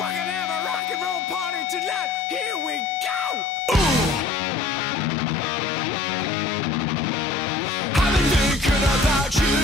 We're gonna have a rock and roll party tonight. Here we go! Ooh. I've been thinking about you.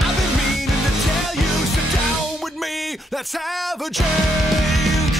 I've been meaning to tell you, sit down with me. Let's have a drink.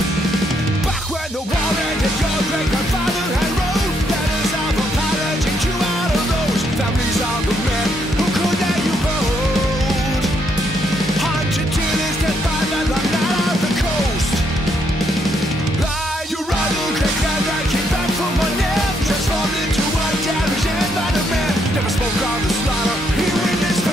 Back when the world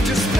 public